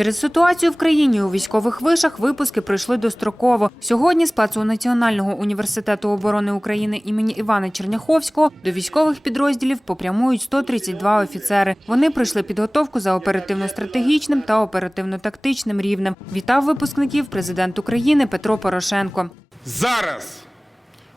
Через ситуацію в країні у військових вишах випуски пройшли достроково. Сьогодні з плацу Національного університету оборони України імені Івана Черняховського до військових підрозділів попрямують 132 офіцери. Вони пройшли підготовку за оперативно-стратегічним та оперативно-тактичним рівнем. Вітав випускників президент України Петро Порошенко. Зараз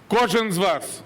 кожен з вас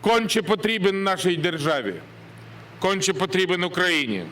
конче потрібен нашій державі, конче потрібен Україні,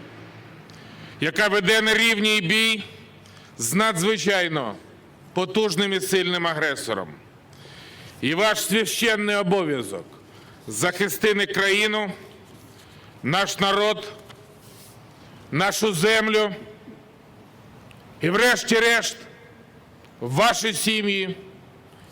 яка веде на рівній бій з надзвичайно потужним і сильним агресором. І ваш священний обов'язок захистити країну, наш народ, нашу землю і, врешті-решт, ваші сім'ї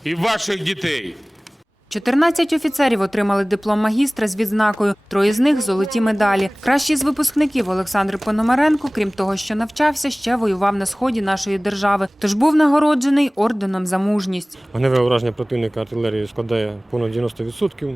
і ваших дітей. 14 офіцерів отримали диплом магістра з відзнакою. Троє з них золоті медалі. Кращий з випускників Олександр Пономаренко, крім того, що навчався, ще воював на сході нашої держави. Тож був нагороджений орденом за мужність. Вогневе ураження противника артилерії складає понад 90%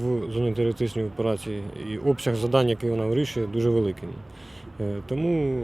в зоні терористичної операції, і обсяг завдань, який вона вирішує, дуже великий. Е, Тому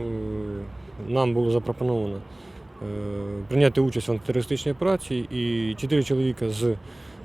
е, нам було запропоновано е, прийняти участь в антитерористичній операції, і чотири чоловіка з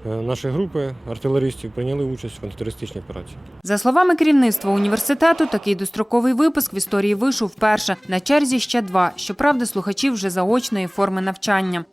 е, нашої групи артилеристів прийняли участь в антитерористичній операції. За словами керівництва університету, такий достроковий випуск в історії вишу вперше. На черзі ще два. Щоправда, слухачів вже заочної форми навчання.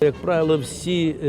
Як правило, всі, е,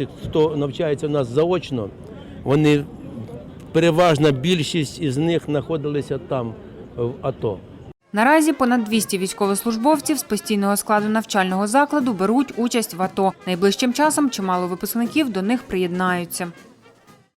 е, хто навчається у нас заочно, вони переважна більшість із них знаходилися там, в АТО. Наразі понад 200 військовослужбовців з постійного складу навчального закладу беруть участь в АТО. Найближчим часом чимало випускників до них приєднаються.